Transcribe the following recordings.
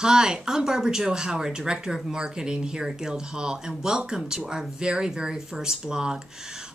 Hi, I'm Barbara Jo Howard, Director of Marketing here at Guild Hall, and welcome to our very, very first blog.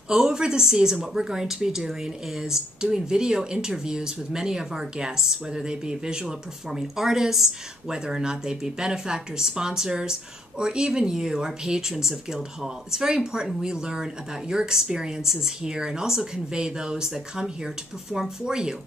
Over the season, what we're going to be doing is doing video interviews with many of our guests, whether they be visual or performing artists, whether or not they be benefactors, sponsors, or even you, our patrons of Guild Hall. It's very important we learn about your experiences here and also convey those that come here to perform for you.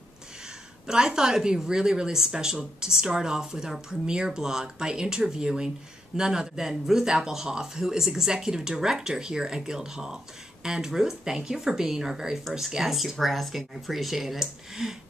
But I thought it would be really, really special to start off with our premiere blog by interviewing none other than Ruth Appelhof, who is Executive Director here at Guild Hall. And Ruth, thank you for being our very first guest. Thank you for asking. I appreciate it.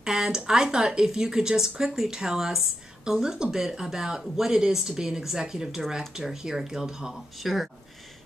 And I thought if you could just quickly tell us a little bit about what it is to be an executive director here at Guild Hall. Sure.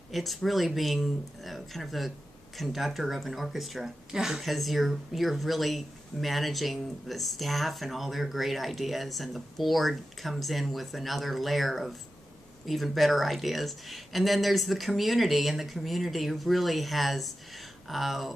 It's really being uh, kind of the conductor of an orchestra Yeah. because you're you're really managing the staff and all their great ideas and the board comes in with another layer of even better ideas. And then there's the community and the community really has uh,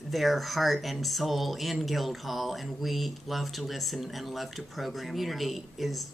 their heart and soul in Guild Hall and we love to listen and love to program. Community. Is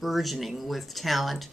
burgeoning with talent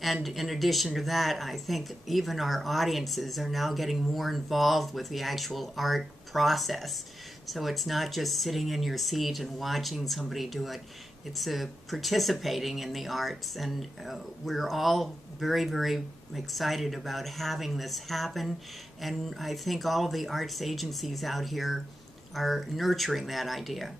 and in addition to that, I think even our audiences are now getting more involved with the actual art process. So it's not just sitting in your seat and watching somebody do it. It's uh, participating in the arts, and uh, we're all very, very excited about having this happen. And I think all the arts agencies out here are nurturing that idea,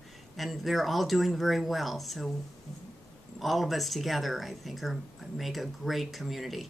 and they're all doing very well. So all of us together, I think, are make a great community.